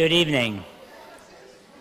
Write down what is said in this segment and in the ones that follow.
Good evening.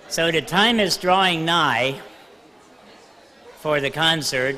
So the time is drawing nigh for the concert.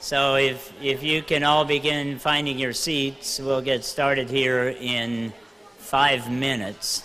So if, if you can all begin finding your seats, we'll get started here in five minutes.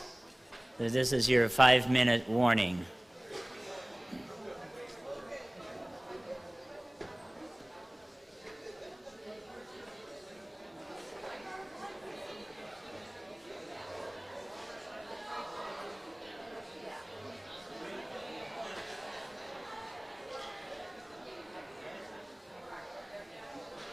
So this is your five minute warning.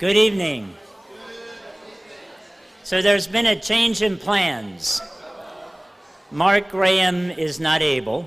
Good evening. So there's been a change in plans. Mark Graham is not able.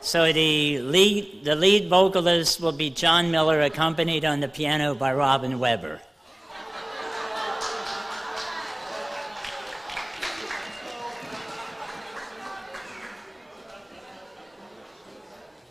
So the lead, the lead vocalist will be John Miller, accompanied on the piano by Robin Weber.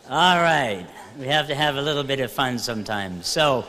All right, we have to have a little bit of fun sometimes. So,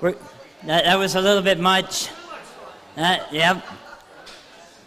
that, that was a little bit much. That, yep.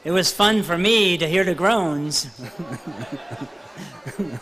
It was fun for me to hear the groans.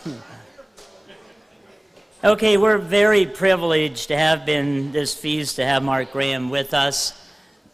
okay, we're very privileged to have been this feast to have Mark Graham with us.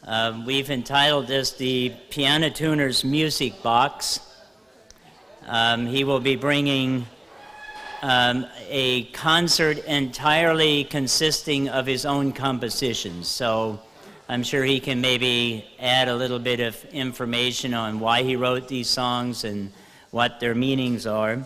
Uh, we've entitled this the Piano Tuner's Music Box. Um, he will be bringing um, a concert entirely consisting of his own compositions. So I'm sure he can maybe add a little bit of information on why he wrote these songs and what their meanings are.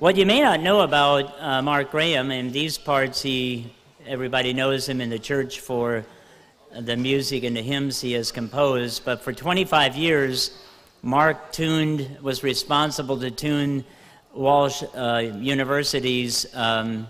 What you may not know about uh, Mark Graham, in these parts he everybody knows him in the church for the music and the hymns he has composed. But for 25 years, Mark tuned, was responsible to tune Walsh uh, University's um,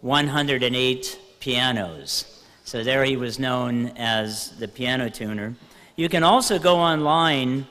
108 pianos. So there he was known as the piano tuner. You can also go online.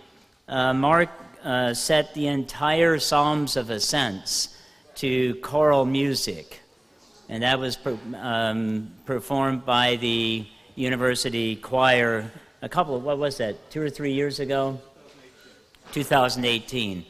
Uh, Mark uh, set the entire Psalms of Ascents to choral music, and that was per, um, performed by the university choir a couple of, what was that, two or three years ago? 2018.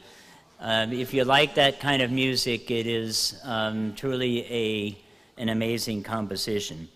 Um, if you like that kind of music, it is um, truly a, an amazing composition.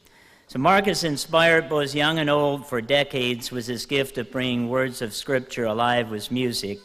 So Marcus inspired both young and old for decades with his gift of bringing words of Scripture alive with music.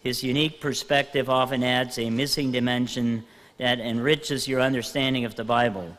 His unique perspective often adds a missing dimension that enriches your understanding of the Bible.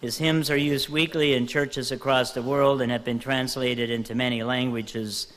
His hymns are used weekly in churches across the world and have been translated into many languages.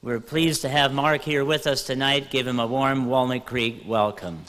We're pleased to have Mark here with us tonight. Give him a warm Walnut Creek welcome.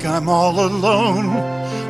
Think I'm all alone,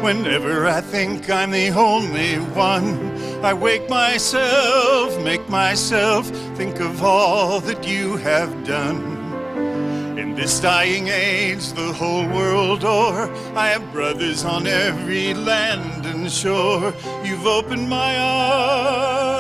whenever I think I'm the only one, I wake myself, make myself think of all that you have done. In this dying age, the whole world o'er, I have brothers on every land and shore. You've opened my eyes,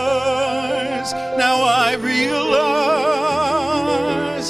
now I realize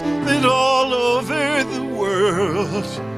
that all over the world,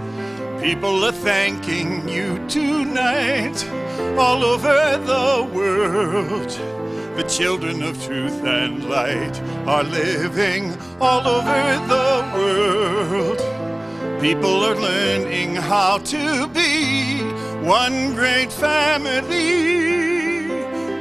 people are thanking you tonight. All over the world, the children of truth and light are living all over the world. People are learning how to be one great family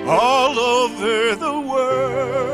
all over the world.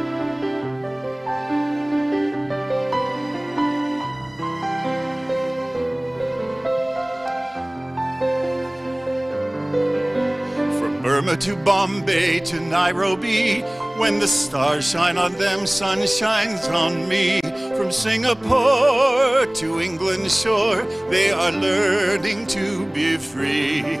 Burma to Bombay to Nairobi, when the stars shine on them, sun shines on me. From Singapore to England shore, they are learning to be free.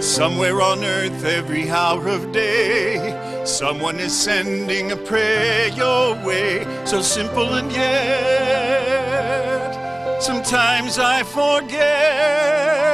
Somewhere on earth, every hour of day, someone is sending a prayer your way, so simple and yet sometimes I forget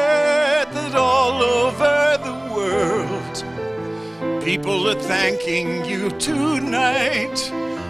people are thanking you tonight.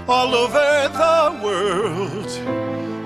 All over the world,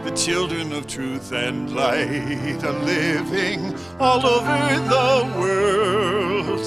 the children of truth and light are living all over the world.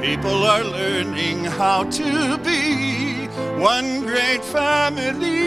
People are learning how to be one great family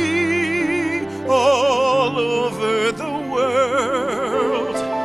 all over the world.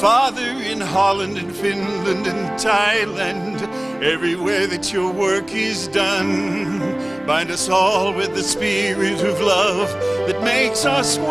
Father, in Holland and Finland and Thailand, everywhere that your work is done, bind us all with the spirit of love that makes us one.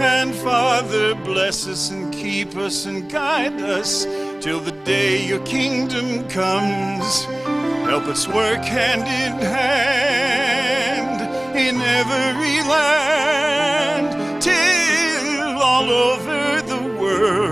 And Father, bless us and keep us and guide us till the day your kingdom comes. Help us work hand in hand in every land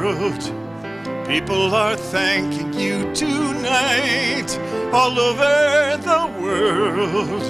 People are thanking you tonight all over the world.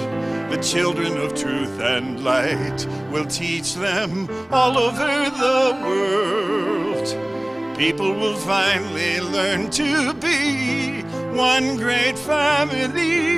The children of truth and light will teach them all over the world. People will finally learn to be one great family.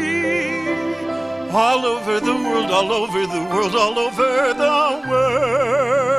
All over the world, all over the world, all over the world,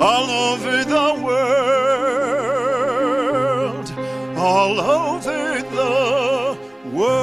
all over the world, all over the world.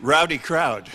Rowdy crowd.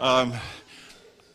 Um,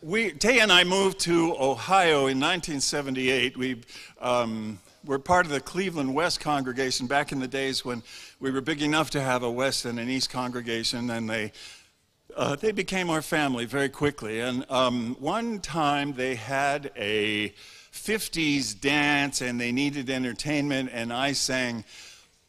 we, Tay and I moved to Ohio in 1978. We um, were part of the Cleveland West congregation back in the days when we were big enough to have a West and an East congregation, and they uh, they became our family very quickly. And um, one time they had a 50s dance and they needed entertainment, and I sang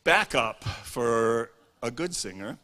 backup for a good singer.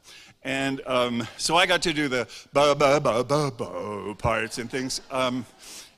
And um, so I got to do the ba ba ba ba ba parts and things. Um,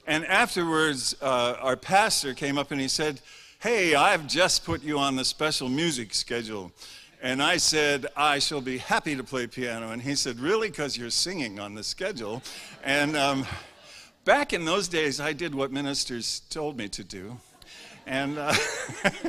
and afterwards, uh, our pastor came up and he said, Hey, I've just put you on the special music schedule. And I said, I shall be happy to play piano. And he said, Really? Because you're singing on the schedule. And um, back in those days, I did what ministers told me to do. And, uh,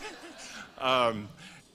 um,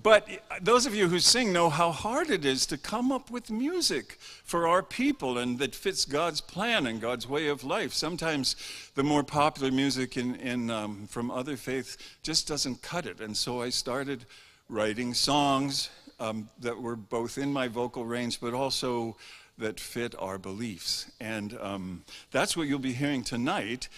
but those of you who sing know how hard it is to come up with music for our people and that fits God's plan and God's way of life. Sometimes the more popular music in, in, um, from other faiths just doesn't cut it. And so I started writing songs um, that were both in my vocal range, but also that fit our beliefs. And um, that's what you'll be hearing tonight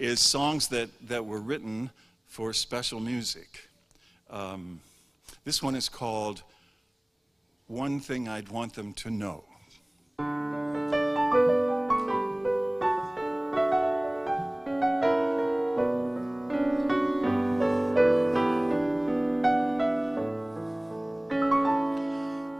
is songs that, that were written for special music. Um, this one is called One Thing I'd Want Them to Know.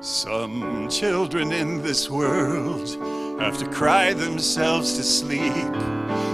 Some children in this world have to cry themselves to sleep.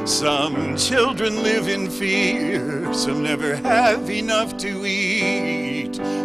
Some children live in fear, some never have enough to eat.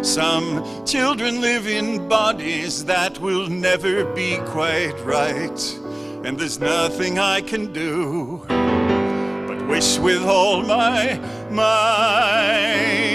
Some children live in bodies that will never be quite right. And there's nothing I can do but wish with all my might.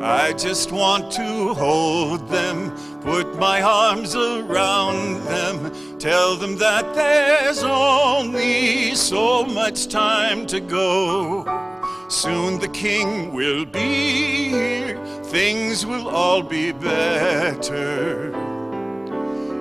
I just want to hold them, put my arms around them, tell them that there's only so much time to go. Soon the king will be here, things will all be better.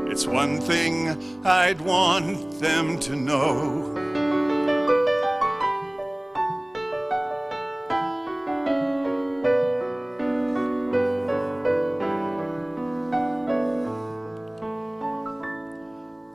It's one thing I'd want them to know.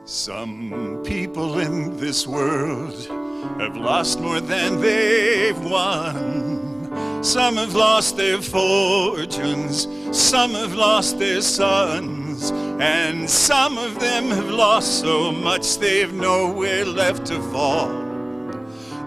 Some people in this world have lost more than they've won. Some have lost their fortunes, some have lost their sons, and some of them have lost so much they've nowhere left to fall.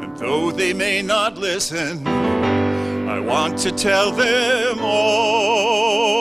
And though they may not listen, I want to tell them all.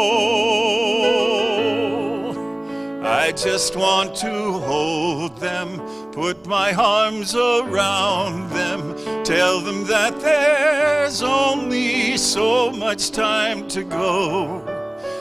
I just want to hold them, put my arms around them, tell them that there's only so much time to go.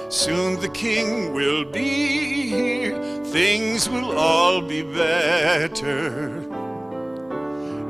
Soon the king will be here, things will all be better.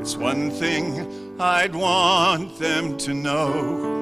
It's one thing I'd want them to know.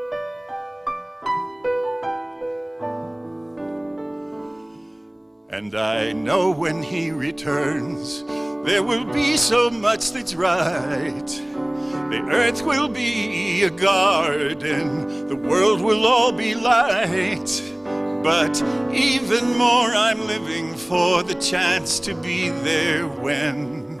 And I know when he returns, there will be so much that's right. The earth will be a garden, the world will all be light. But even more, I'm living for the chance to be there when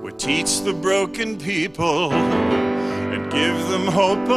we teach the broken people and give them hope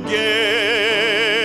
again.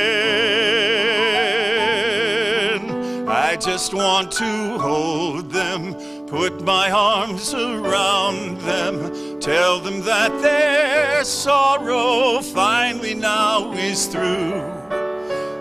Just want to hold them, put my arms around them, tell them that their sorrow finally now is through.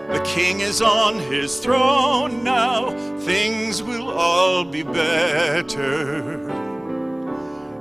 The king is on his throne now, things will all be better.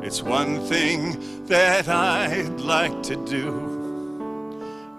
It's one thing that I'd like to do.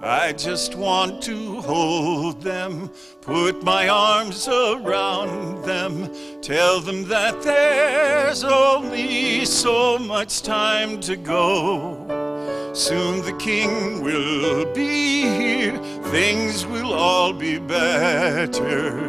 I just want to hold them, put my arms around them, tell them that there's only so much time to go. Soon the king will be here, things will all be better.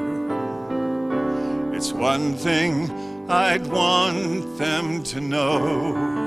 It's one thing I'd want them to know.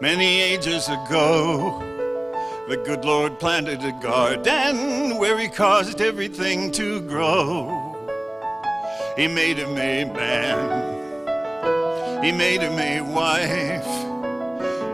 Many ages ago, the good Lord planted a garden where he caused everything to grow. He made him a man, he made him a wife,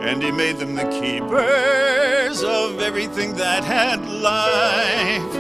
and he made them the keepers of everything that had life.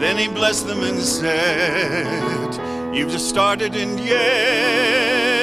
Then he blessed them and said, You've just started and yet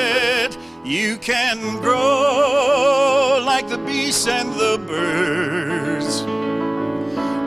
you can grow like the beasts and the birds.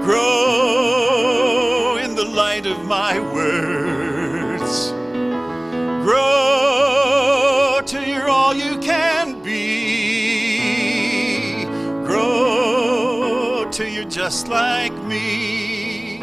Grow in the light of my words. Grow till you're all you can be. Grow till you're just like me.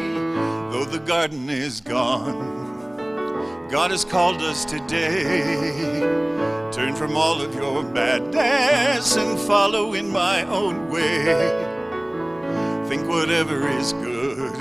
Though the garden is gone, God has called us today Turn from all of your madness and follow in my own way. Think whatever is good,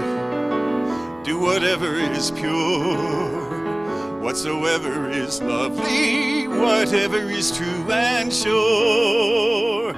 do whatever is pure, whatsoever is lovely, whatever is true and sure.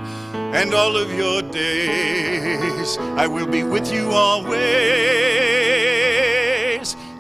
And all of your days I will be with you always.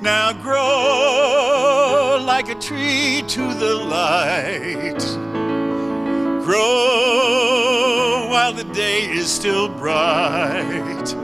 Now grow like a tree to the light. Grow while the day is still bright.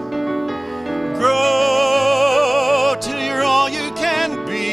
Grow till you're all you can be.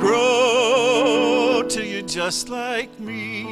Grow till you're just like me.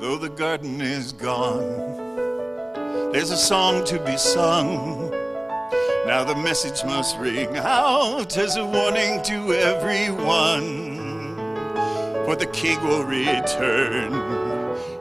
Though the garden is gone, there's a song to be sung now the message must ring out as a warning to everyone. For the king will return,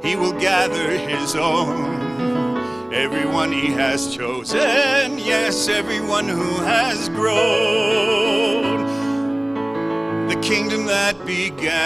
he will gather his own. Everyone he has chosen, yes, everyone who has grown. The kingdom that began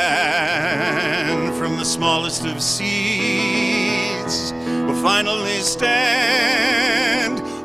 from the smallest of seeds will finally stand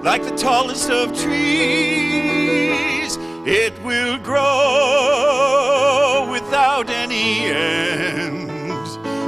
like the tallest of trees. It will grow without any end.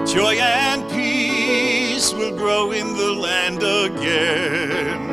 Joy and peace will grow in the land again.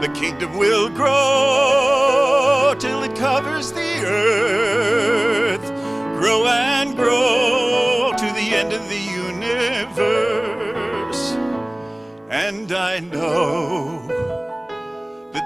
The kingdom will grow till it covers the earth. Grow and grow to the end of the universe. And I know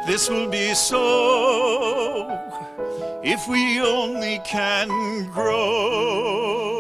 this will be so if we only can grow.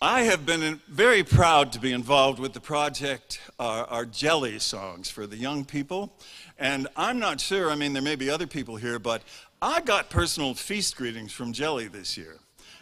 I have been very proud to be involved with the project, our Jelly Songs for the young people. And I'm not sure, I mean, there may be other people here, but I got personal feast greetings from Jelly this year.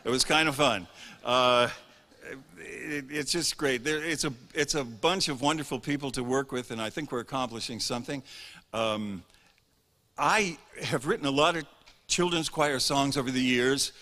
It was kind of fun. Uh, it, it's just great. There, it's, a, it's a bunch of wonderful people to work with, and I think we're accomplishing something. Um, I have written a lot of children's choir songs over the years.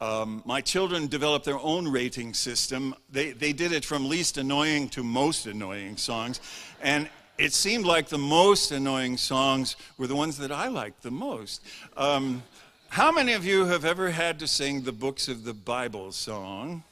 Um, my children developed their own rating system. They, they did it from least annoying to most annoying songs. And it seemed like the most annoying songs were the ones that I liked the most. Um, how many of you have ever had to sing the books of the Bible song?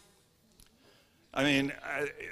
I mean,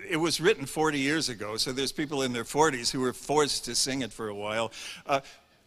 it was written 40 years ago, so there's people in their 40s who were forced to sing it for a while. Uh,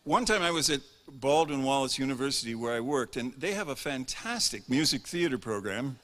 one time I was at Baldwin Wallace University where I worked, and they have a fantastic music theater program.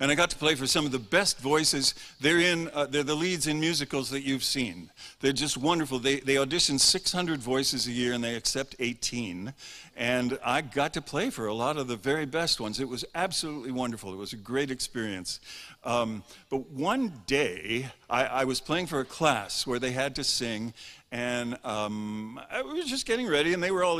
And I got to play for some of the best voices. They're in, uh, they're the leads in musicals that you've seen. They're just wonderful. They, they audition 600 voices a year and they accept 18. And I got to play for a lot of the very best ones. It was absolutely wonderful. It was a great experience. Um, but one day, I, I, was playing for a class where they had to sing, and um, I was just getting ready, and they were all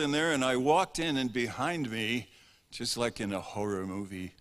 in there, and I walked in, and behind me, just like in a horror movie,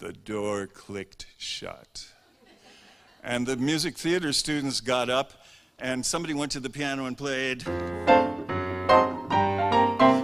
the door clicked shut. And the music theater students got up, and somebody went to the piano and played,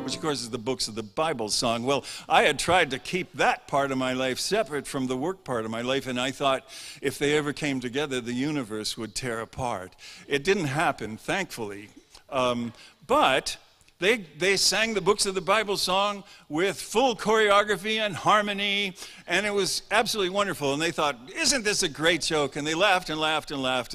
which of course is the books of the Bible song. Well, I had tried to keep that part of my life separate from the work part of my life, and I thought if they ever came together, the universe would tear apart. It didn't happen, thankfully. Um, but they, they sang the books of the Bible song with full choreography and harmony, and it was absolutely wonderful. And they thought, Isn't this a great joke? And they laughed and laughed and laughed.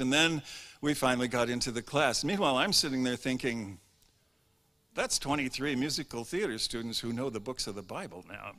And then we finally got into the class. Meanwhile, I'm sitting there thinking, That's 23 musical theater students who know the books of the Bible now.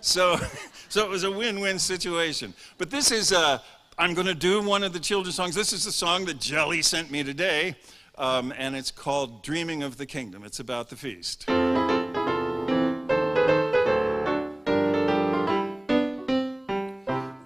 So, so it was a win win situation. But this is, uh, I'm going to do one of the children's songs. This is the song that Jelly sent me today um, and it's called Dreaming of the Kingdom. It's about the feast.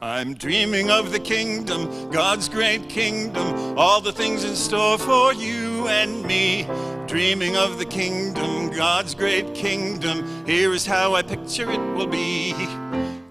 I'm dreaming of the kingdom, God's great kingdom, all the things in store for you and me. Dreaming of the kingdom, God's great kingdom, here is how I picture it will be.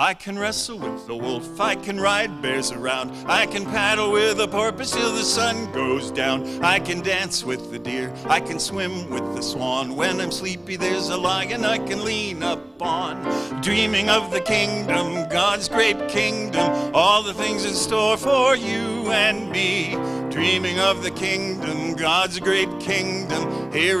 I can wrestle with the wolf, I can ride bears around, I can paddle with a porpoise till the sun goes down. I can dance with the deer, I can swim with the swan. When I'm sleepy, there's a lion I can lean upon. Dreaming of the kingdom, God's great kingdom, all the things in store for you and me. Dreaming of the kingdom, God's great kingdom, here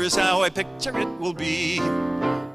is how I picture it will be.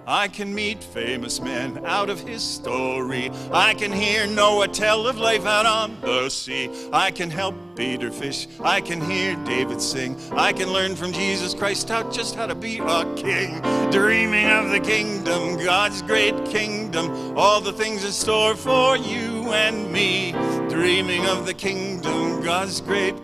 I can meet famous men out of his story. I can hear Noah tell of life out on the sea. I can help Peter fish. I can hear David sing. I can learn from Jesus Christ out just how to be a king. Dreaming of the kingdom, God's great kingdom, all the things in store for you and me. Dreaming of the kingdom, God's great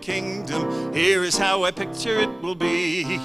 kingdom, here is how I picture it will be.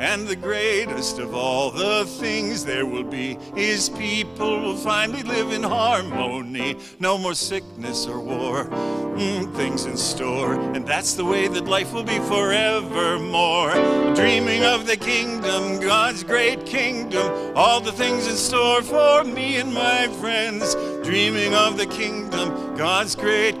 And the greatest of all the things there will be is people will finally live in harmony. No more sickness or war, mm, things in store. And that's the way that life will be forevermore. Dreaming of the kingdom, God's great kingdom, all the things in store for me and my friends. Dreaming of the kingdom, God's great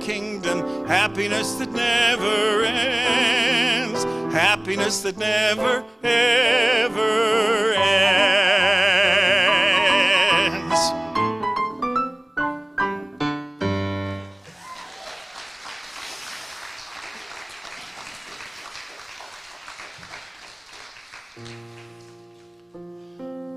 kingdom, happiness that never ends happiness that never, ever ends.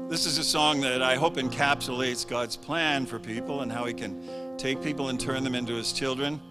This is a song that I hope encapsulates God's plan for people and how He can take people and turn them into His children.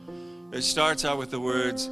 It starts out with the words,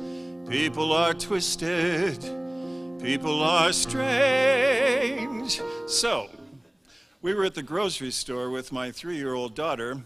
People are twisted, people are strange. So, we were at the grocery store with my three year old daughter,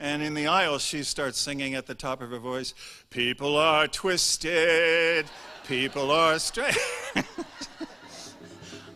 and in the aisle, she starts singing at the top of her voice People are twisted, people are strange.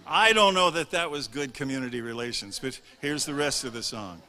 I don't know that that was good community relations, but here's the rest of the song.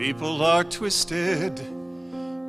People are twisted,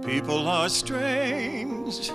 people are strange.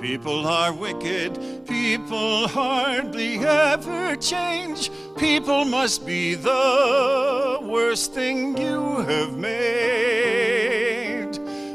People are wicked, people hardly ever change. People must be the worst thing you have made.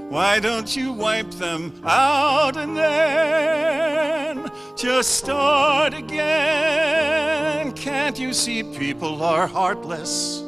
Why don't you wipe them out and then just start again? Can't you see people are heartless?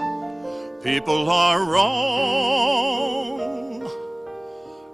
People are wrong.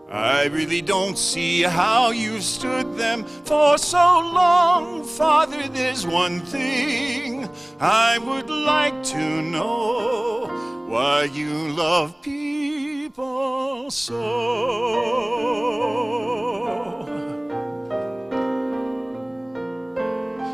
I really don't see how you've stood them for so long. Father, there's one thing I would like to know why you love people so.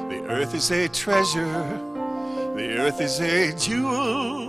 The earth is a treasure The earth is a jewel.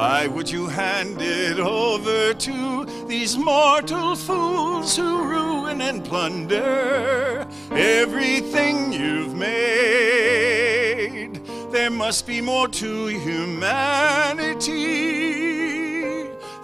Why would you hand it over to these mortal fools who ruin and plunder everything you've made? There must be more to humanity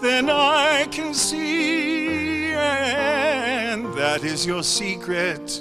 than I can see, and that is your secret,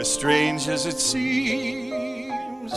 as strange as it seems.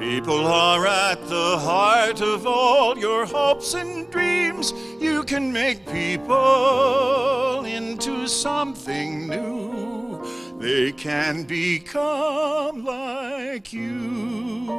People are at the heart of all your hopes and dreams. You can make people into something new. They can become like you.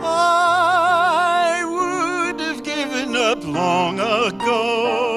I would have given up long ago.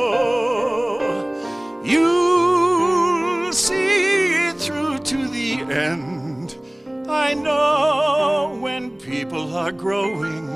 I know when people are growing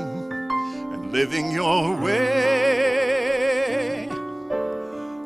and living your way.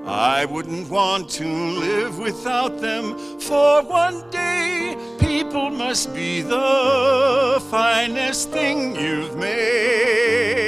I wouldn't want to live without them for one day. People must be the finest thing you've made.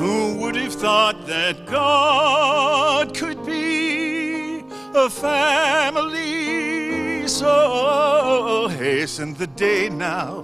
Who would have thought that God could be a family? So hasten the day now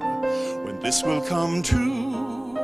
when this will come true.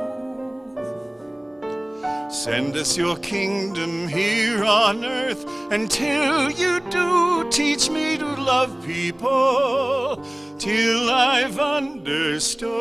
Send us your kingdom here on earth. Until you do, teach me to love people till I've understood.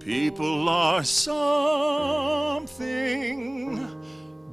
People are something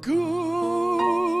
good.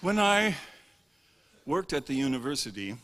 When I worked at the university,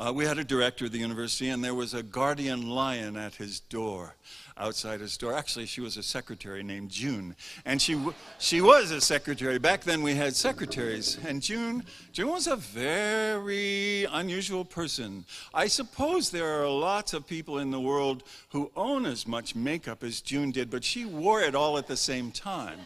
uh, we had a director of the university, and there was a guardian lion at his door, outside his door. Actually, she was a secretary named June, and she she was a secretary. Back then, we had secretaries, and June June was a very unusual person. I suppose there are lots of people in the world who own as much makeup as June did, but she wore it all at the same time,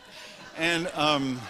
and. Um,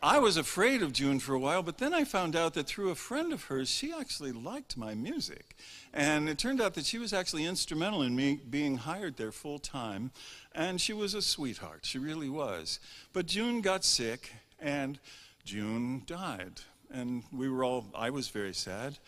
I was afraid of June for a while, but then I found out that through a friend of hers, she actually liked my music. And it turned out that she was actually instrumental in me being hired there full time. And she was a sweetheart, she really was. But June got sick, and June died. And we were all, I was very sad.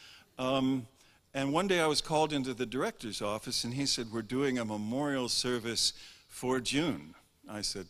Um, and one day I was called into the director's office, and he said, We're doing a memorial service for June. I said,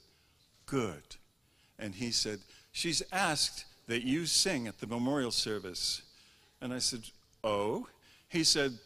Good. And he said, She's asked that you sing at the memorial service. And I said, Oh? He said,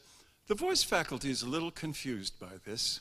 The voice faculty is a little confused by this.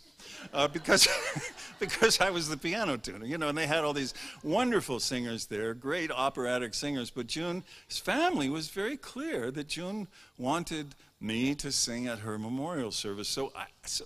Uh, because, because I was the piano tuner, you know, and they had all these wonderful singers there, great operatic singers. But June's family was very clear that June wanted me to sing at her memorial service. So, I, so,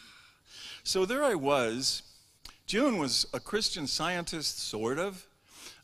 so there I was. June was a Christian scientist, sort of.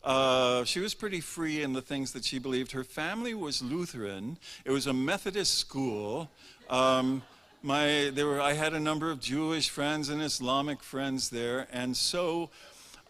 Uh, she was pretty free in the things that she believed. Her family was Lutheran. It was a Methodist school. Um, my, there were, I had a number of Jewish friends and Islamic friends there, and so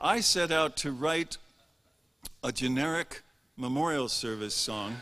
I set out to write a generic memorial service song,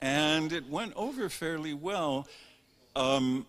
and it went over fairly well. Um,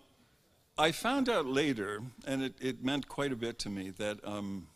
I found out later, and it, it, meant quite a bit to me, that um,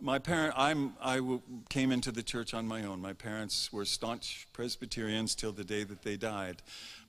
my parent, I'm, I w- came into the church on my own. My parents were staunch Presbyterians till the day that they died.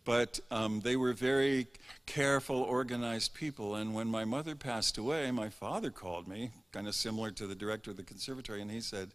But um, they were very careful, organized people. And when my mother passed away, my father called me, kind of similar to the director of the conservatory, and he said,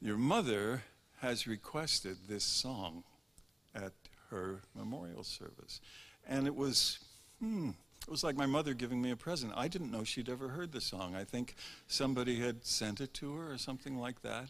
Your mother has requested this song at her memorial service. And it was, hmm, it was like my mother giving me a present. I didn't know she'd ever heard the song. I think somebody had sent it to her or something like that.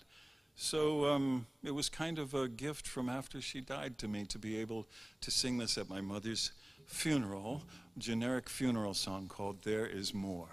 So um, it was kind of a gift from after she died to me to be able to sing this at my mother's funeral, generic funeral song called There Is More.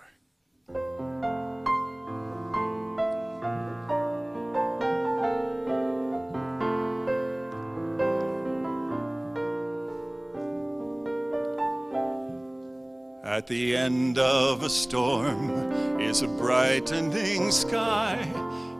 At the end of a storm is a brightening sky.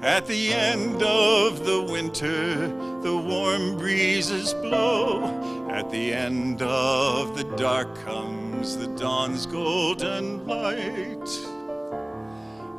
At the end of the winter, the warm breezes blow. At the end of the dark comes the dawn's golden light.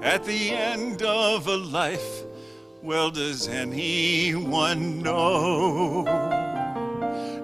At the end of a life, well, does anyone know?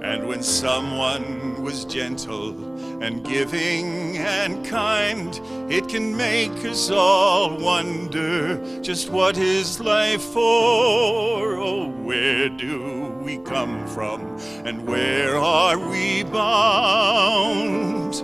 And when someone was gentle and giving and kind, it can make us all wonder just what is life for? Oh, where do we come from and where are we bound?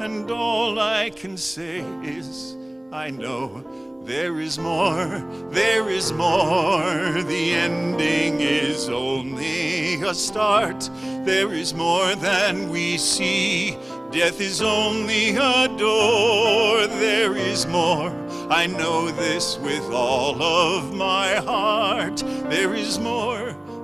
And all I can say is, I know there is more, there is more. The ending is only a start. There is more than we see. Death is only a door. There is more. I know this with all of my heart. There is more,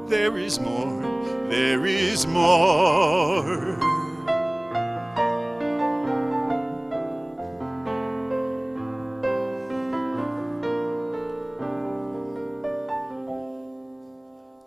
there is more, there is more.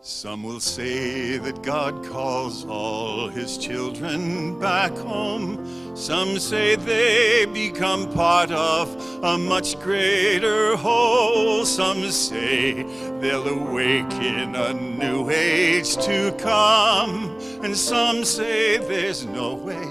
Some will say that God calls all his children back home. Some say they become part of a much greater whole. Some say they'll awake in a new age to come. And some say there's no way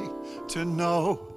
to know.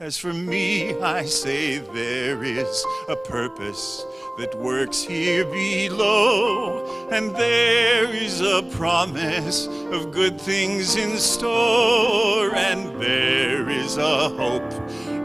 As for me, I say there is a purpose that works here below, and there is a promise of good things in store, and there is a hope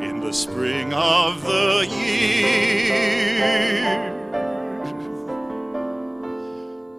in the spring of the year.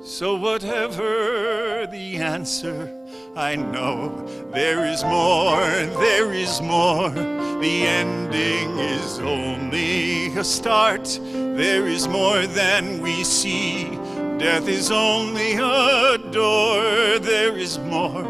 So, whatever the answer, I know there is more, there is more. The ending is only a start. There is more than we see. Death is only a door. There is more.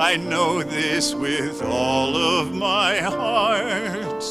I know this with all of my heart.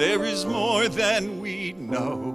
There is more than we know.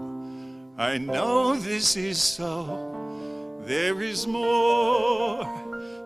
I know this is so. There is more.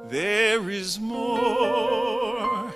There is more.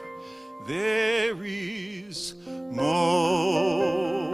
There is more.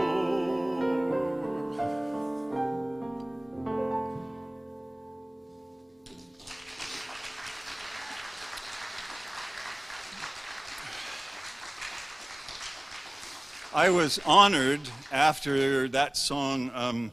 I was honored after that song um,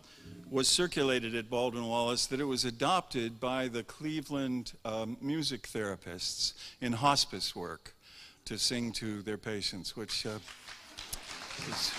was circulated at Baldwin Wallace that it was adopted by the Cleveland um, music therapists in hospice work to sing to their patients, which uh, is.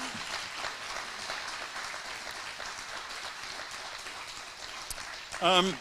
Um,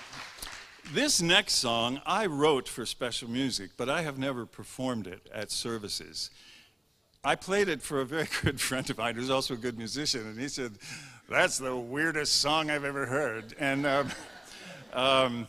this next song I wrote for special music, but I have never performed it at services. I played it for a very good friend of mine who's also a good musician, and he said, That's the weirdest song I've ever heard. And um, um,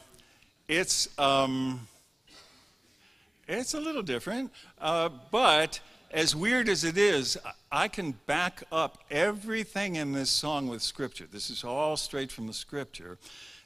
it's, um, it's a little different, uh, but as weird as it is, I can back up everything in this song with scripture. This is all straight from the scripture.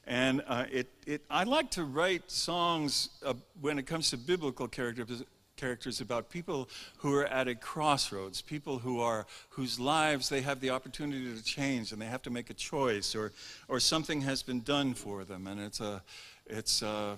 And uh, it, it, I like to write songs uh, when it comes to biblical characters, characters about people who are at a crossroads, people who are whose lives they have the opportunity to change and they have to make a choice, or or something has been done for them, and it's a it's a,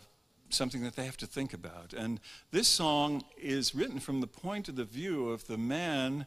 something that they have to think about. And this song is written from the point of the view of the man.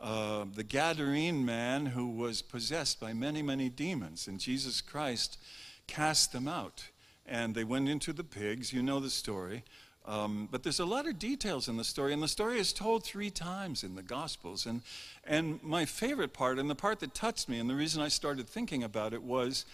Uh, the Gadarene man who was possessed by many, many demons, and Jesus Christ cast them out. And they went into the pigs. You know the story. Um, but there's a lot of details in the story, and the story is told three times in the Gospels. And, and my favorite part, and the part that touched me, and the reason I started thinking about it was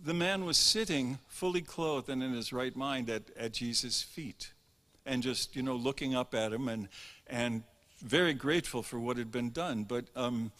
the man was sitting fully clothed and in his right mind at, at Jesus' feet and just, you know, looking up at him and, and very grateful for what had been done. But um,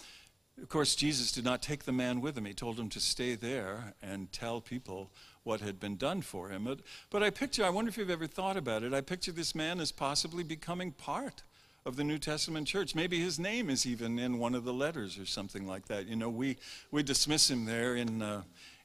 of course, Jesus did not take the man with him. He told him to stay there and tell people what had been done for him. But, but I picture, I wonder if you've ever thought about it, I picture this man as possibly becoming part of the New Testament church. Maybe his name is even in one of the letters or something like that. You know, we, we dismiss him there in, uh,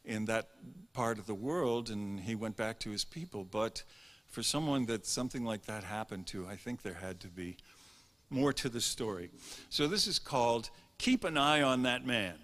in that part of the world and he went back to his people. But for someone that something like that happened to, I think there had to be more to the story. So this is called Keep an Eye on That Man.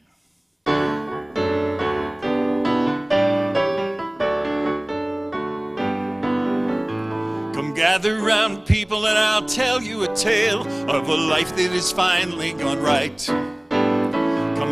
Come gather round people and I'll tell you a tale of a life that has finally gone right.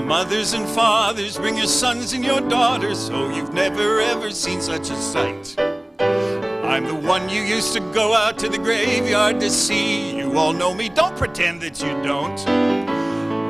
Mothers and fathers, bring your sons and your daughters, oh you've never ever seen such a sight. I'm the one you used to go out to the graveyard to see. You all know me, don't pretend that you don't.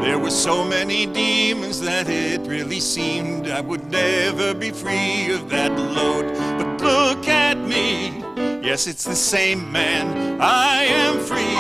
There were so many demons that it really seemed I would never be free of that load. But look at me, yes, it's the same man. I am free,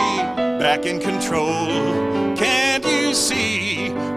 back in control. Can't you see?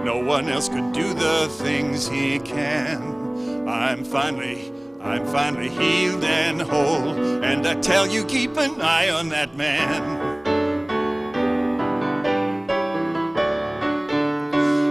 No one else could do the things he can. I'm finally I'm finally healed and whole, and I tell you, keep an eye on that man.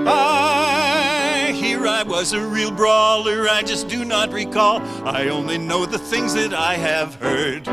I, here I was a real brawler, I just do not recall. I only know the things that I have heard.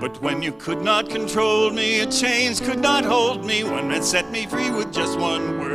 But when you could not control me, a chains could not hold me, one man set me free with just one word.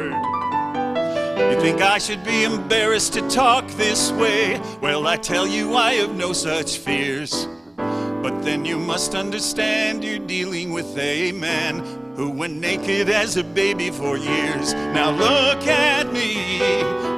You think I should be embarrassed to talk this way? Well, I tell you, I have no such fears. But then you must understand you're dealing with a man who went naked as a baby for years. Now look at me,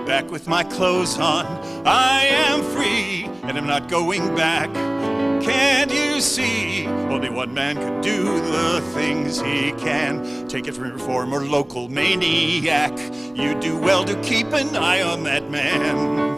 back with my clothes on. I am free, and I'm not going back. Can't you see? Only one man could do the things he can. Take it from a former local maniac. You do well to keep an eye on that man.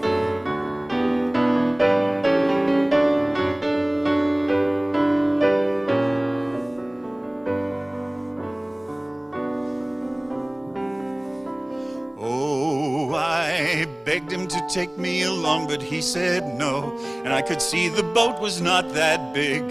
Take me along, but he said no. And I could see the boat was not that big.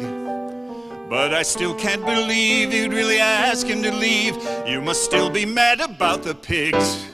But I still can't believe you'd really ask him to leave. You must still be mad about the pigs.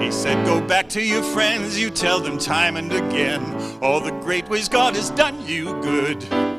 He said, Go back to your friends, you tell them time and again all the great ways God has done you good.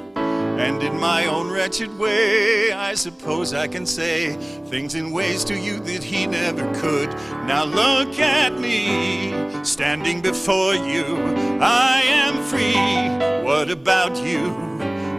And in my own wretched way, I suppose I can say things in ways to you that he never could. Now look at me, standing before you. I am free. What about you?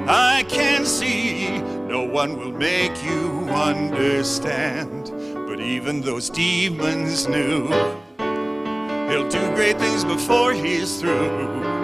I can see no one will make you understand. But even those demons knew he'll do great things before he's through.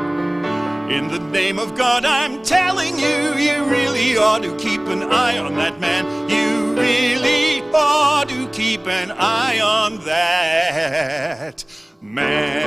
In the name of God, I'm telling you, you really ought to keep an eye on that man. You really ought to keep an eye on that man.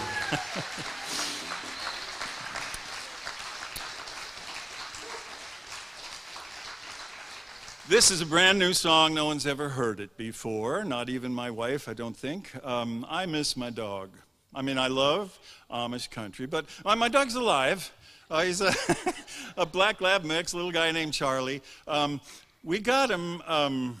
This is a brand new song. No one's ever heard it before, not even my wife, I don't think. Um, I miss my dog. I mean, I love Amish country, but uh, my dog's alive. Uh, he's a, a, black lab mix, little guy named Charlie. Um, we got him. Um,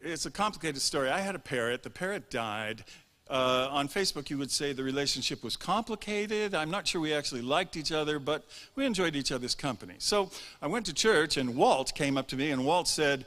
it's a complicated story. I had a parrot. The parrot died, uh, on Facebook, you would say the relationship was complicated. I'm not sure we actually liked each other, but we enjoyed each other's company. So I went to church, and Walt came up to me, and Walt said,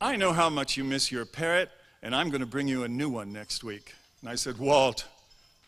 I know how much you miss your parrot, and I'm going to bring you a new one next week. And I said, Walt,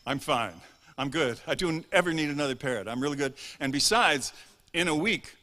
I'm fine. I'm good. I don't ever need another parrot. I'm really good. And besides, in a week,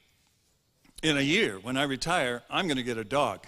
in a year, when I retire, I'm going to get a dog.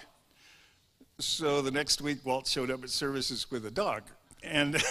So the next week, Walt showed up at services with a dog. And,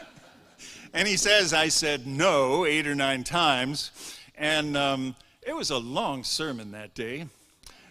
and he says, I said no eight or nine times. And um, it was a long sermon that day.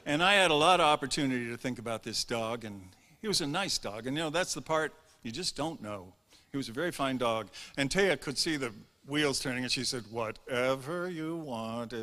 And I had a lot of opportunity to think about this dog, and he was a nice dog. And you know, that's the part you just don't know. He was a very fine dog. And Taya could see the wheels turning, and she said, Whatever you want.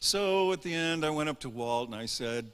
So at the end, I went up to Walt and I said,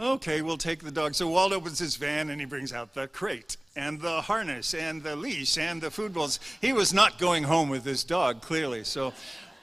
Okay, we'll take the dog. So Walt opens his van and he brings out the crate and the harness and the leash and the food bowls. He was not going home with this dog, clearly. So,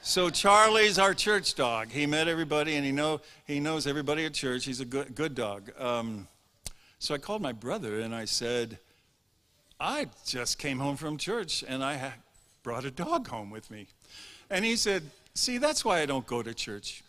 so Charlie's our church dog. He met everybody and he know he knows everybody at church. He's a good good dog. Um, so I called my brother and I said, I just came home from church and I brought a dog home with me. And he said, See, that's why I don't go to church.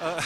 Uh,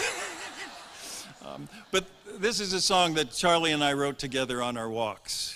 um, but this is a song that Charlie and I wrote together on our walks.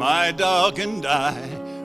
My dog and I,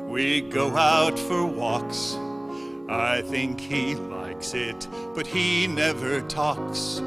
we go out for walks. I think he likes it, but he never talks.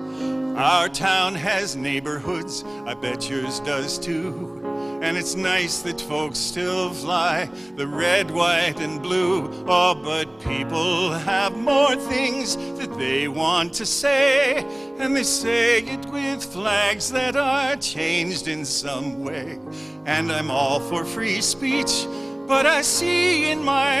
Our town has neighborhoods, I bet yours does too. And it's nice that folks still fly the red, white, and blue. Oh, but people have more things that they want to say. And they say it with flags that are changed in some way. And I'm all for free speech, but I see in my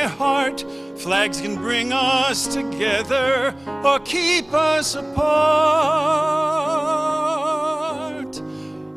heart flags can bring us together or keep us apart.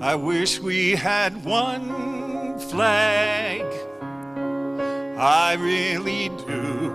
I wish we had one flag. I really do.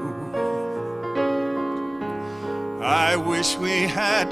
I wish we had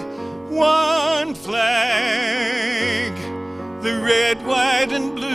one flag, the red, white, and blue.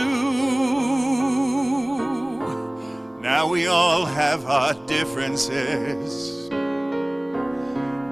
Now we all have our differences,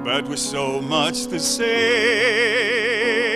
but we're so much the same.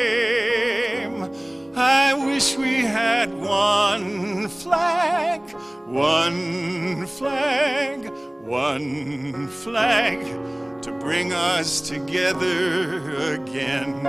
I wish we had one flag, one flag, one flag to bring us together again.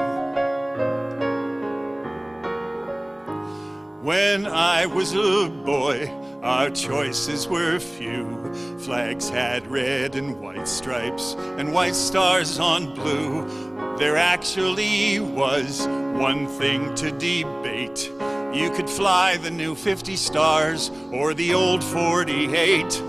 When I was a boy, our choices were few. Flags had red and white stripes and white stars on blue. There actually was one thing to debate. You could fly the new 50 stars or the old 48.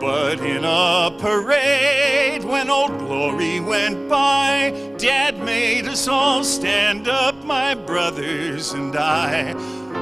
But in a parade, when Old Glory went by, Dad made us all stand up, my brothers and I.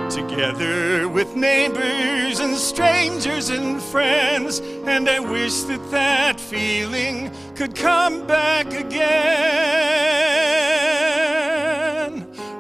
Together with neighbors and strangers and friends, and I wish that that feeling could come back again.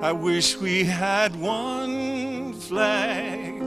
I wish we had one flag.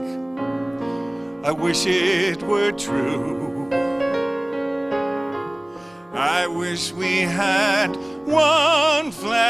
I wish it were true. I wish we had one flag,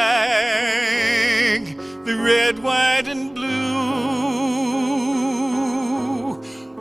the red, white, and blue.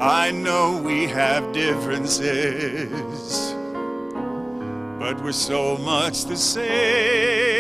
I know we have differences, but we're so much the same.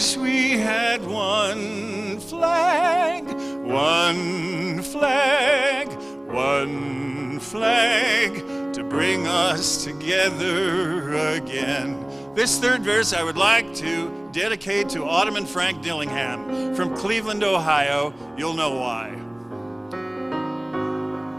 Wish we had one flag, one flag, one flag to bring us together again. This third verse I would like to dedicate to and Frank Dillingham from Cleveland, Ohio. You'll know why.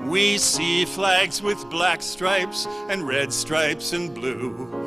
We see flags with black stripes and red stripes and blue.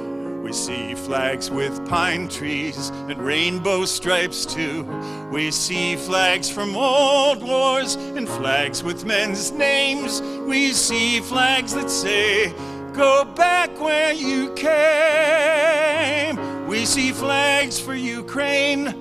We see flags with pine trees and rainbow stripes too. We see flags from old wars and flags with men's names. We see flags that say, Go back where you came. We see flags for Ukraine,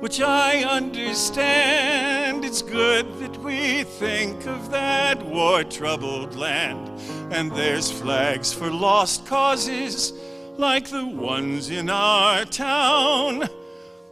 which I understand. It's good that we think of that war troubled land. And there's flags for lost causes like the ones in our town.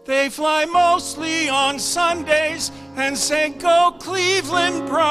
They fly mostly on Sundays and say, Go Cleveland Browns.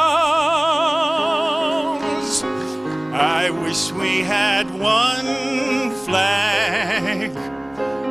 I wish we had one flag.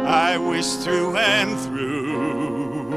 I wish through and through.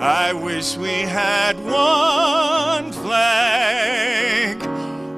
I wish we had one flag,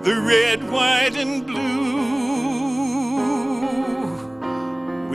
the red, white, and blue.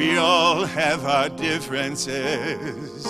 We all have our differences,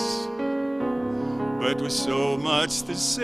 but we're so much the same.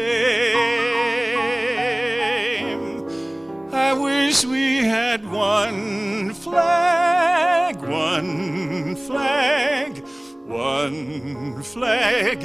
I wish we had one flag, one flag, one flag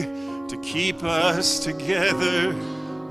to keep us together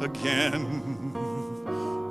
again.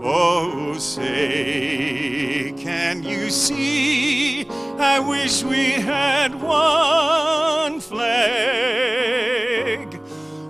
Oh, say, can you see? I wish we had one flag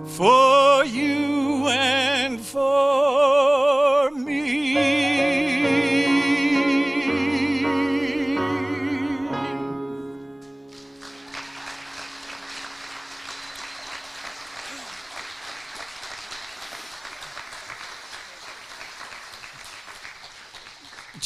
for you and for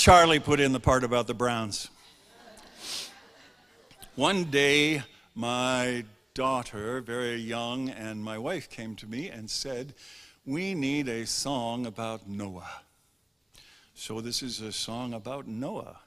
Charlie put in the part about the Browns. One day, my daughter, very young, and my wife came to me and said, We need a song about Noah. So, this is a song about Noah.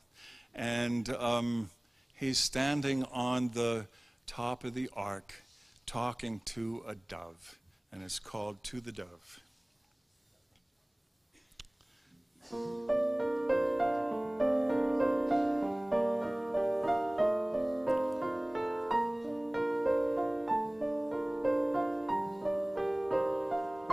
And um, he's standing on the top of the ark talking to a dove, and it's called To the Dove.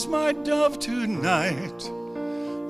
Is my dove tonight?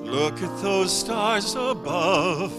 Look at those stars above.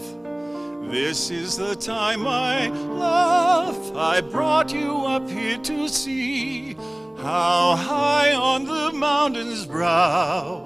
This is the time, my love, I brought you up here to see how high on the mountain's brow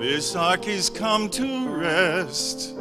this ark is come to rest.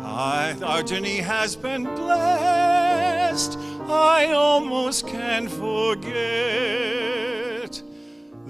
I, our journey has been blessed. I almost can't forget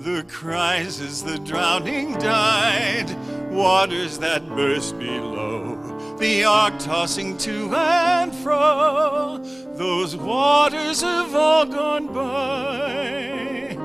the cries as the drowning died, waters that burst below, the ark tossing to and fro. Those waters have all gone by.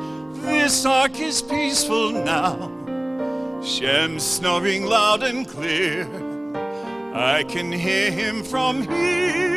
This ark is peaceful now. Shem snoring loud and clear. I can hear him from here.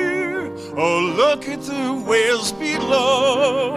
Oh, look at the whales below.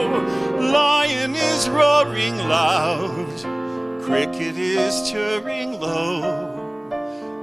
Lion is roaring loud. Cricket is chirring low.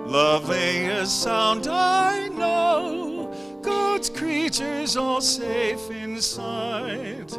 Lovely a sound I know. God's creatures all safe inside.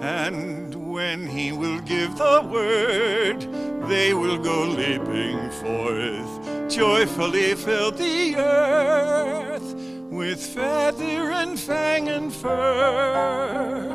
And when he will give the word, they will go leaping forth, joyfully fill the earth with feather and fang and fur.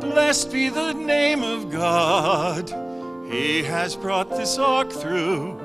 Blessed be the name of God, he has brought this ark through.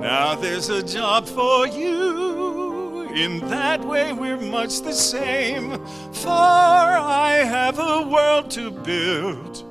Now there's a job for you. In that way, we're much the same. For I have a world to build,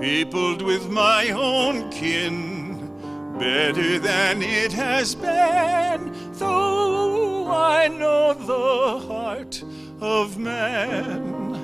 peopled with my own kin, better than it has been. Though I know the heart of man,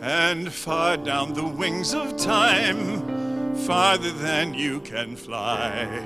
and far down the wings of time, farther than you can fly,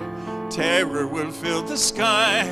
terror will fill the sky.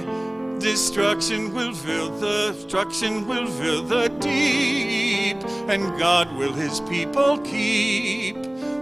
Destruction will fill the destruction will fill the deep, and God will his people keep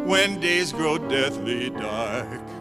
when days grow deathly dark.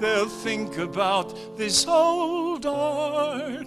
They'll think about this old ark.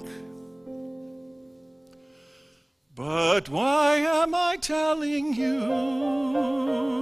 But why am I telling you?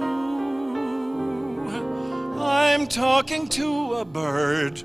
I'm talking to a bird.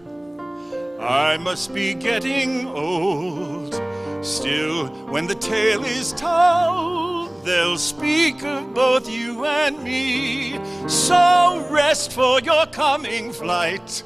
I must be getting old. Still, when the tale is told, they'll speak of both you and me. So rest for your coming flight.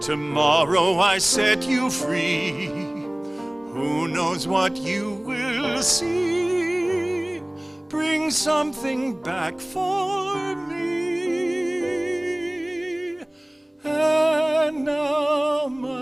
Tomorrow I set you free. Who knows what you will see? Bring something back for me. And now, my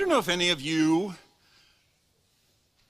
don't know if any of you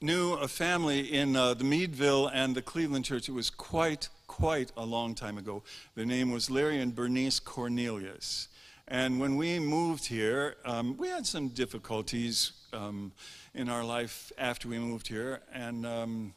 knew a family in uh, the Meadville and the Cleveland church. It was quite, quite a long time ago. Their name was Larry and Bernice Cornelius. And when we moved here, um, we had some difficulties um, in our life after we moved here. And um,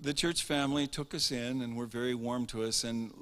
the church family took us in and were very warm to us. And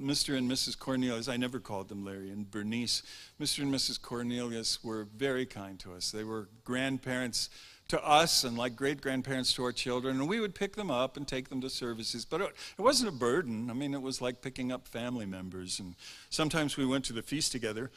Mr. and Mrs. Cornelius, I never called them Larry and Bernice, Mr. and Mrs. Cornelius were very kind to us. They were grandparents to us and like great grandparents to our children. And we would pick them up and take them to services. But it, it wasn't a burden. I mean, it was like picking up family members. And sometimes we went to the feast together.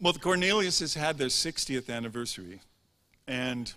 Well, the Corneliuses had their 60th anniversary. And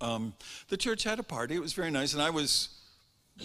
um, the church had a party. It was very nice. And I was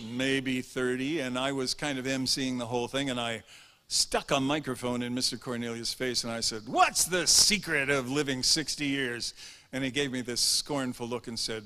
maybe 30, and I was kind of emceeing the whole thing. And I stuck a microphone in Mr. Cornelius' face, and I said, What's the secret of living 60 years? And he gave me this scornful look and said,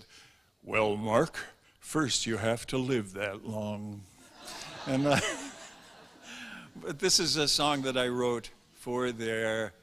Well, Mark, first you have to live that long. and uh, but this is a song that I wrote for their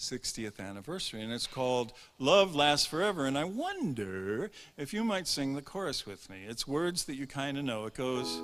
60th anniversary, and it's called Love Lasts Forever. And I wonder if you might sing the chorus with me. It's words that you kind of know. It goes,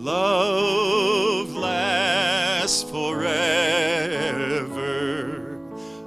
Love lasts forever.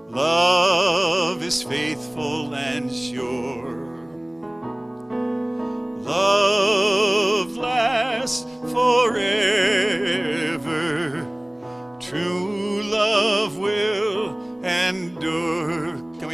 Love is faithful and sure.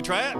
Try it?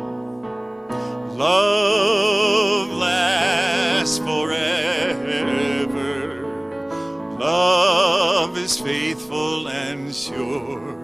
Love lasts forever. Love is faithful and sure.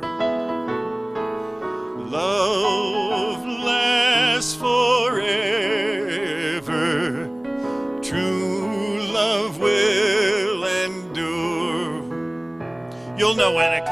Love lasts forever. True love will endure. You'll know when it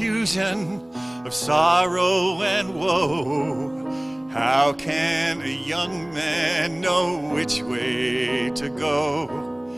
confusion, of sorrow and woe, how can a young man know which way to go?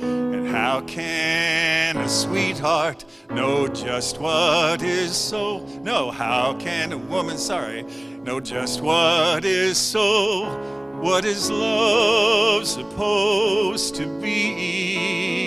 And how can a sweetheart know just what is so? No, how can a woman, sorry, know just what is so? What is love supposed to be?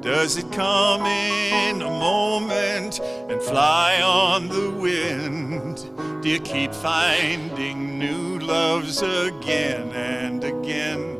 Does it come in a moment and fly on the wind? Do you keep finding new loves again and again?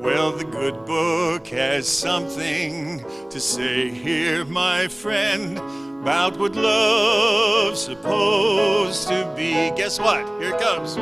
Well, the good book has something to say here, my friend, about what love's supposed to be. Guess what? Here it comes.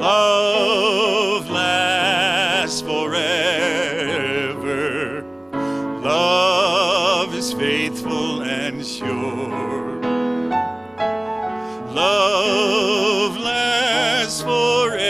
Love lasts forever. Love is faithful and sure. Love lasts forever.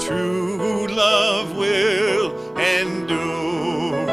True love will endure.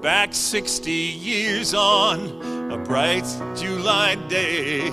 Back 60 years on a bright July day,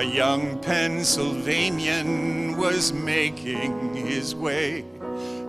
a young Pennsylvanian was making his way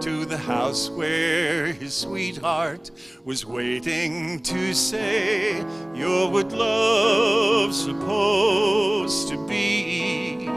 to the house where his sweetheart was waiting to say, You're what love's supposed to be.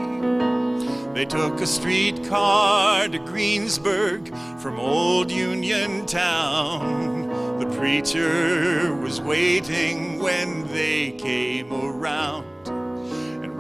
They took a streetcar to Greensburg from old Uniontown. The preacher was waiting when they came around.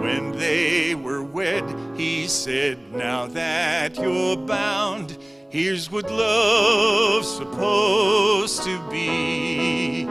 When they were wed, he said, Now that you're bound, here's what love's supposed to be.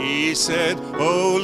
He said, Oh,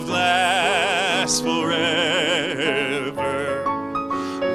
love lasts forever.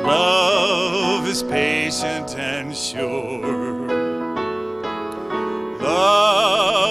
Love is patient and sure. Love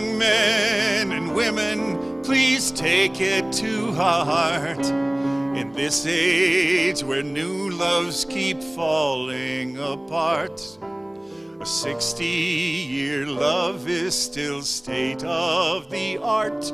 young men and women, please take it to heart. In this age where new loves keep falling apart, a 60 year love is still state of the art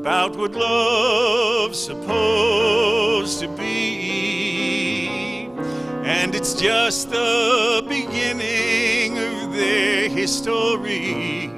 about what love's supposed to be. And it's just the beginning of their history.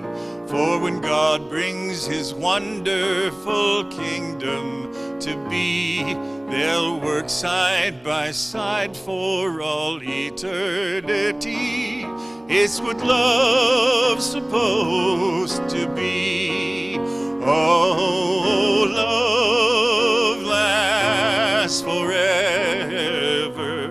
For when God brings his wonderful kingdom to be, they'll work side by side for all eternity. It's what love's supposed to be. Oh, love lasts forever.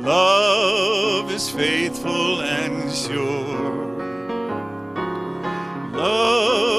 Love is faithful and sure. Love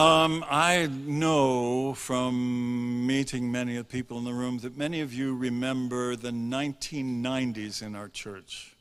Um, I know from meeting many of the people in the room that many of you remember the 1990s in our church.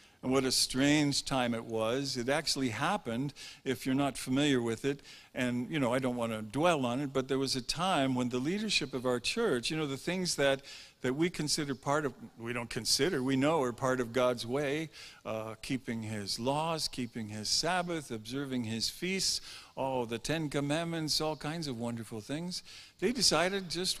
And what a strange time it was. It actually happened, if you're not familiar with it, and you know, I don't want to dwell on it, but there was a time when the leadership of our church, you know, the things that that we consider part of, we don't consider, we know are part of God's way, uh, keeping His laws, keeping His Sabbath, observing His feasts, all the Ten Commandments, all kinds of wonderful things. They decided just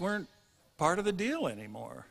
weren't part of the deal anymore.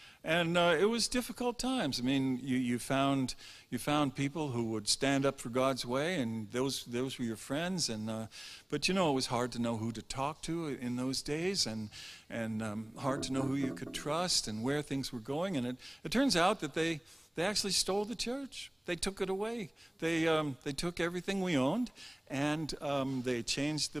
And uh, it was difficult times. I mean, you, you, found, you found people who would stand up for God's way, and those, those were your friends. And, uh, but you know, it was hard to know who to talk to in those days, and, and um, hard to know who you could trust and where things were going. And it, it turns out that they, they actually stole the church. They took it away. They, um, they took everything we owned, and um, they changed the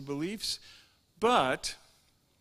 beliefs. But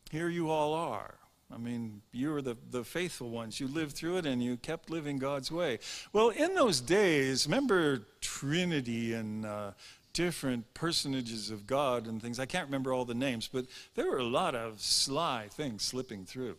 here you all are. I mean, you were the, the faithful ones. You lived through it and you kept living God's way. Well, in those days, remember Trinity and uh, different personages of God and things. I can't remember all the names, but there were a lot of sly things slipping through.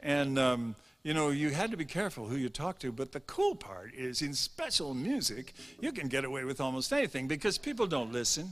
And, um, you know, you had to be careful who you talk to. But the cool part is in special music, you can get away with almost anything because people don't listen.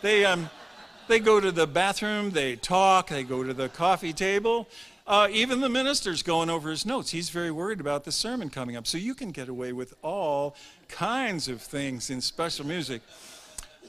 They, um, they go to the bathroom, they talk, they go to the coffee table. Uh, even the minister's going over his notes. He's very worried about the sermon coming up. So you can get away with all kinds of things in special music.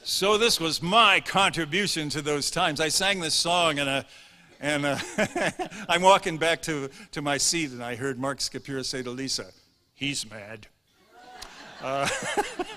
So this was my contribution to those times. I sang this song and, uh, and uh, I'm walking back to, to my seat and I heard Mark Scapira say to Lisa, he's mad. Uh,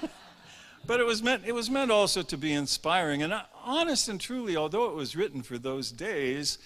but it was, meant, it was meant also to be inspiring. And honest and truly, although it was written for those days,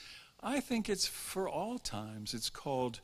I think it's for all times. It's called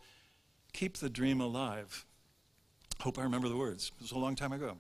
Keep the Dream Alive. Hope I remember the words. It was a long time ago.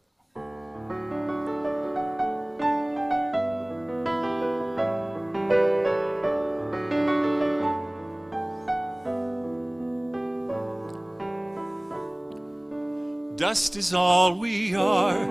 Dust is all we are,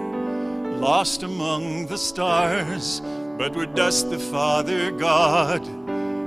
lost among the stars, but we're dust the Father God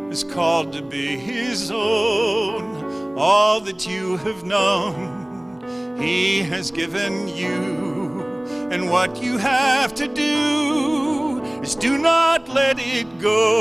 is called to be his own. All that you have known, he has given you. And what you have to do is do not let it go.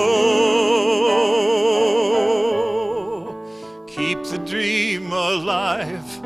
Keep the dream alive,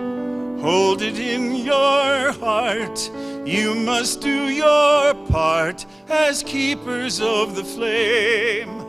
hold it in your heart. You must do your part as keepers of the flame.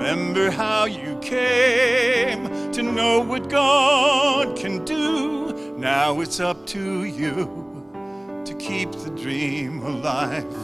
Remember how you came to know what God can do. Now it's up to you to keep the dream alive.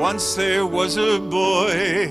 Once there was a boy,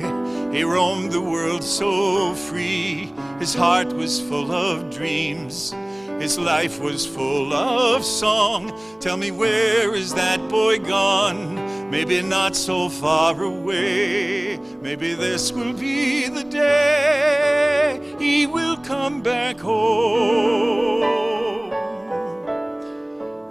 he roamed the world so free. His heart was full of dreams, his life was full of song. Tell me, where is that boy gone? Maybe not so far away. Maybe this will be the day he will come back home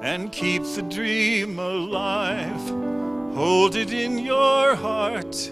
and keep the dream alive. Hold it in your heart.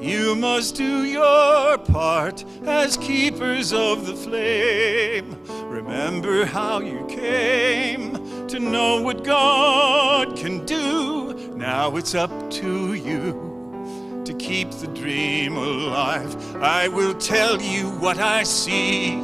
You must do your part as keepers of the flame. Remember how you came to know what God can do. Now it's up to you to keep the dream alive. I will tell you what I see.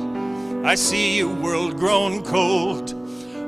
I see a world grown cold.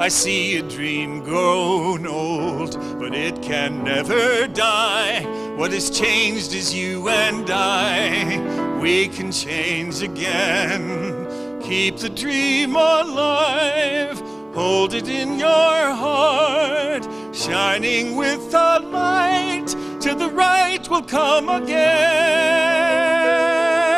I see a dream grown old, but it can never die. What has changed is you and I. We can change again. Keep the dream alive. Hold it in your heart, shining with the light. To the right will come again.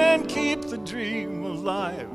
And keep the dream alive.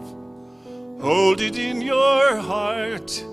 Hold it in your heart.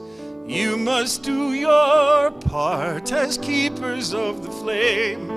You must do your part as keepers of the flame.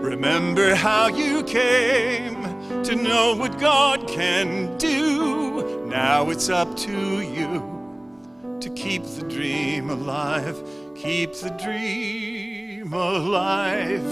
Remember how you came to know what God can do. Now it's up to you to keep the dream alive. Keep the dream alive.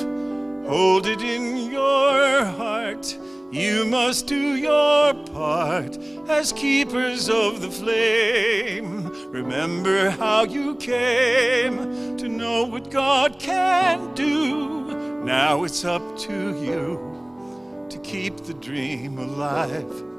Hold it in your heart. You must do your part as keepers of the flame. Remember how you came to know what God can do. Now it's up to you to keep the dream alive.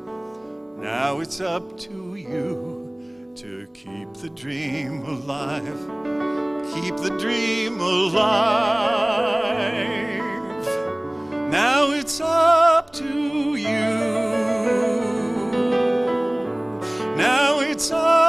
Now it's up to you to keep the dream alive. Keep the dream alive. Now it's up to you. Now it's up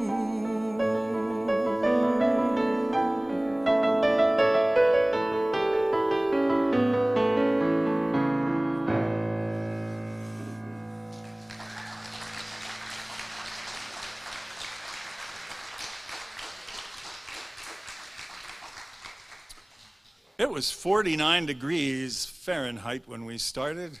was 49 degrees Fahrenheit when we started,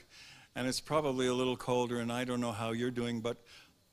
and it's probably a little colder, and I don't know how you're doing, but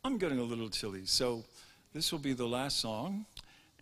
I'm getting a little chilly. So this will be the last song,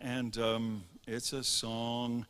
and um, it's a song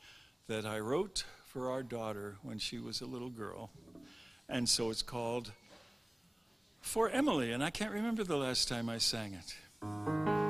that I wrote for our daughter when she was a little girl. And so it's called For Emily, and I can't remember the last time I sang it.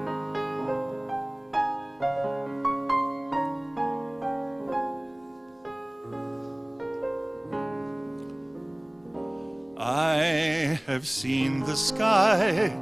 I have seen the sky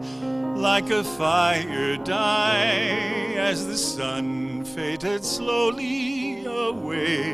like a fire die as the sun faded slowly away,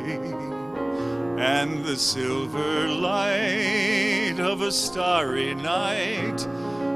and the silver light of a starry night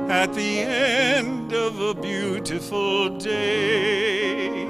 at the end of a beautiful day.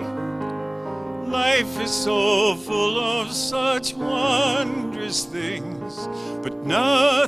Life is so full of such wondrous things, but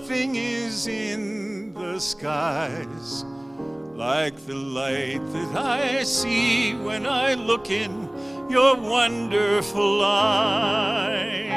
nothing is in the skies like the light that I see when I look in your wonderful eyes.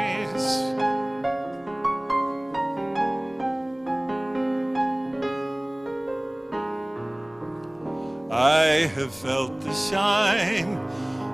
I have felt the shine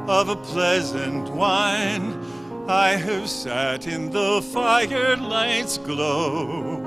of a pleasant wine. I have sat in the firelight's glow,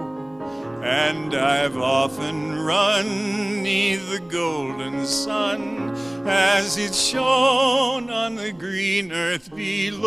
and I've often run neath the golden sun as it shone on the green earth below.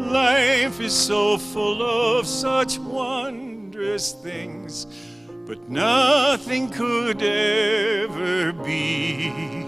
Life is so full of such wondrous things, but nothing could ever be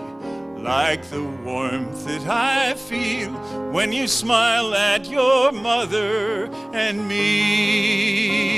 like the warmth that I feel when you smile at your mother and me.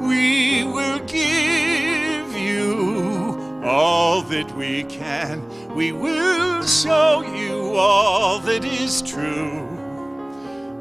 We will give you all that we can. We will show you all that is true.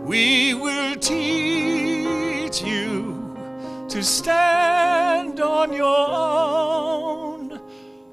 We will teach you to stand on your own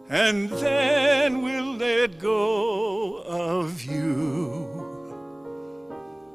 and then we'll let go of you.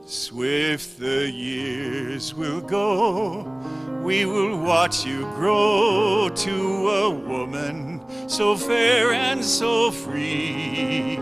Swift the years will go, we will watch you grow to a woman so fair and so free.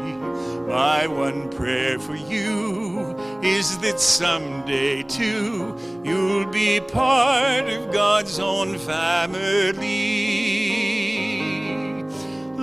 My one prayer for you is that someday too you'll be part of God's own family.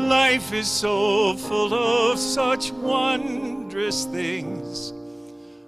Life is so full of such wondrous things.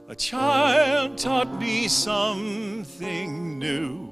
A child taught me something new.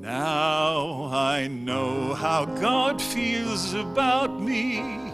Now I know how God feels about me,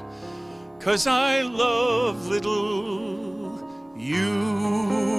cause I love little you.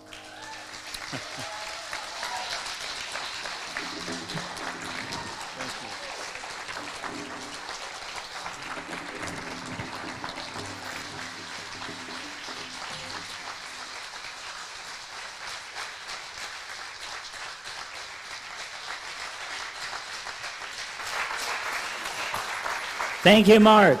Thank you, Mark.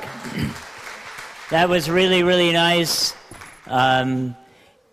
that was really, really nice. Um,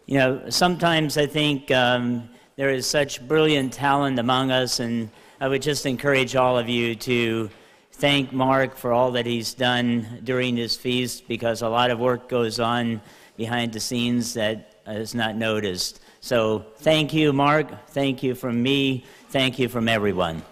you know, sometimes I think um, there is such brilliant talent among us, and I would just encourage all of you to thank Mark for all that he's done during this feast because a lot of work goes on behind the scenes that is not noticed. So thank you, Mark. Thank you from me. Thank you from everyone.